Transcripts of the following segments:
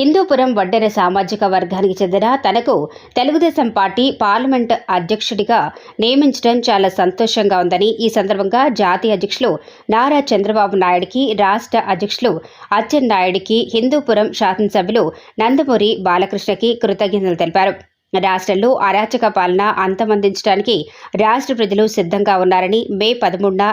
హిందూపురం వడ్డెర సామాజిక వర్గానికి చెందిన తనకు తెలుగుదేశం పార్టీ పార్లమెంట్ అధ్యక్షుడిగా నియమించడం చాలా సంతోషంగా ఉందని ఈ సందర్భంగా జాతీయ అధ్యక్షులు నారా చంద్రబాబు నాయుడికి రాష్ట్ర అధ్యక్షులు అచ్చెన్నాయుడికి హిందూపురం శాసనసభ్యులు నందమూరి బాలకృష్ణకి కృతజ్ఞతలు తెలిపారు. రాష్ట్రంలో అరాచక పాలన అంతమందించడానికి రాష్ట్ర ప్రజలు సిద్ధంగా ఉన్నారని మే పదమూడున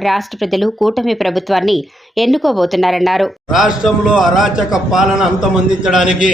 రాష్ట్ర ప్రజలు కూటమి ప్రభుత్వాన్ని ఎన్నుకోబోతున్నారన్నారు. రాష్ట్రంలో అరాచక పాలన అంతమందించడానికి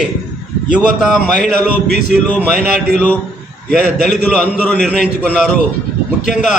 యువత మహిళలు బీసీలు మైనార్టీలు దళితులు అందరూ నిర్ణయించుకున్నారు. ముఖ్యంగా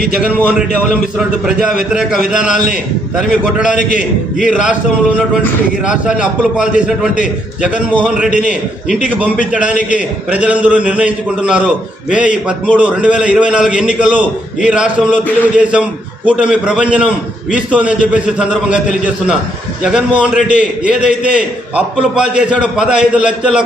ఈ జగన్మోహన్ రెడ్డి అవలంబిస్తున్నటువంటి ప్రజా వ్యతిరేక విధానాల్ని తరిమి కొట్టడానికి ఈ రాష్ట్రంలో ఉన్నటువంటి ఈ రాష్ట్రాన్ని అప్పులు పాలు చేసినటువంటి జగన్మోహన్ రెడ్డిని ఇంటికి పంపించడానికి ప్రజలందరూ నిర్ణయించుకుంటున్నారు. వే పదమూడు రెండు వేల ఇరవై నాలుగు ఎన్నికలు ఈ రాష్ట్రంలో తెలుగుదేశం కూటమి ప్రభంజనం వీస్తోందని చెప్పేసి సందర్భంగా తెలియజేస్తున్నా. జగన్మోహన్ రెడ్డి ఏదైతే అప్పులు పాలు చేశాడో పదహైదు లక్షల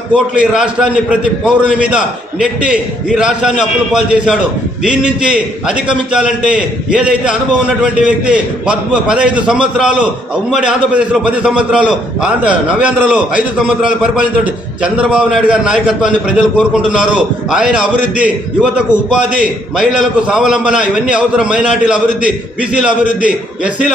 కోట్లు ఈ రాష్ట్రాన్ని ప్రతి పౌరుని మీద నెట్టి ఈ రాష్ట్రాన్ని అప్పులు పాలు చేశాడు. దీని నుంచి అధిగమించాలంటే ఏదైతే అనుభవం ఉన్నటువంటి వ్యక్తి పద్మ పదహైదు సంవత్సరాలు ఉమ్మడి ఆంధ్రప్రదేశ్లో పది సంవత్సరాలు ఆంధ్ర నవ్యాంధ్రలో ఐదు సంవత్సరాలు పరిపాలించిన చంద్రబాబు నాయుడు గారి నాయకత్వాన్ని ప్రజలు కోరుకుంటున్నారు. ఆయన అభివృద్ధి యువతకు ఉపాధి మహిళలకు స్వావలంబన ఇవన్నీ అవసరం మైనార్టీల అభివృద్ధి. బీసీల అభివృద్ధి ఎస్సీల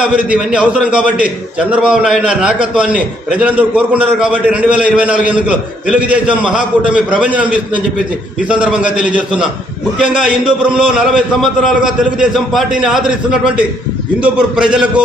అభివృద్ధి ఇవన్నీ అవసరం కాబట్టి చంద్రబాబు నాయుడు నాయకత్వాన్ని ప్రజలందరూ కోరుకుంటున్నారు కాబట్టి రెండు వేల ఇరవై నాలుగు ఎన్నికలు తెలుగుదేశం మహాకూటమి ప్రభంజనం ఇస్తుందని చెప్పేసి ఈ సందర్భంగా తెలియజేస్తున్నా. ముఖ్యంగా హిందూపురంలో నలభై సంవత్సరాలుగా తెలుగుదేశం పార్టీని ఆదరిస్తున్నటువంటి హిందూపురం ప్రజలకు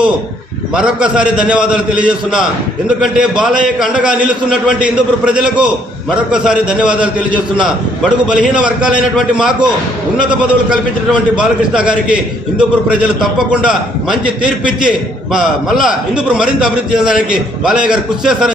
మరొక్కసారి ధన్యవాదాలు తెలియజేస్తున్నా. ఎందుకంటే బాలయ్యకు అండగా నిలుస్తున్నటువంటి హిందూపుర ప్రజలకు మరొక్కసారి ధన్యవాదాలు తెలియజేస్తున్నా. బడుగు బలహీన వర్గాలైనటువంటి మాకు ఉన్నత పదవులు కల్పించినటువంటి బాలకృష్ణ గారికి హిందూపుర ప్రజలు తప్పకుండా మంచి తీర్పిచ్చి మ- మళ్ళా హిందూపురం మరింత అభివృద్ధి చెందడానికి బాలయ్య గారు కృషి చేస్తారని